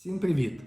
Всім привіт!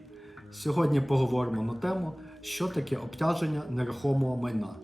Сьогодні поговоримо на тему, що таке обтяження нерухомого майна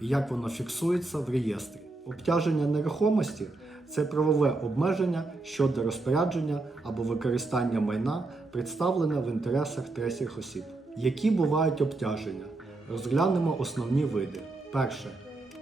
і як воно фіксується в реєстрі. Обтяження нерухомості це правове обмеження щодо розпорядження або використання майна, представлене в інтересах третіх осіб. Які бувають обтяження? Розглянемо основні види. Перше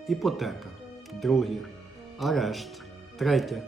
іпотека. Друге арешт. Третє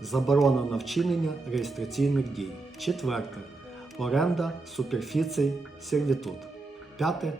заборона на вчинення реєстраційних дій. Четверте оренда суперфіцій сервітут. П'яте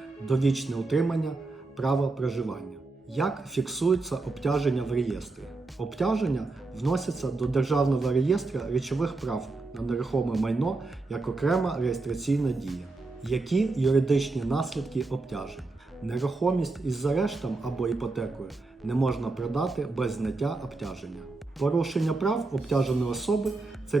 довічне утримання права проживання. Як фіксуються обтяження в реєстрі? Обтяження вносяться до Державного реєстру речових прав на нерухоме майно як окрема реєстраційна дія. Які юридичні наслідки обтяжень? Нерухомість із зарештом або іпотекою не можна продати без зняття обтяження. Порушення прав обтяженої особи це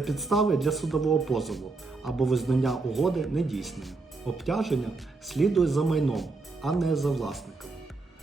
підстави для судового позову або визнання угоди недійсною. Обтяження слідує за майном, а не за власником.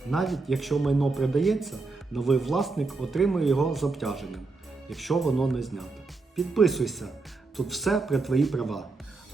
Навіть якщо майно продається, новий власник отримує його з обтяженням, якщо воно не знято. Підписуйся, тут все про твої права.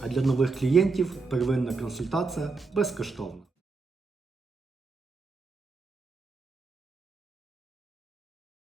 А для нових клієнтів первинна консультація безкоштовна.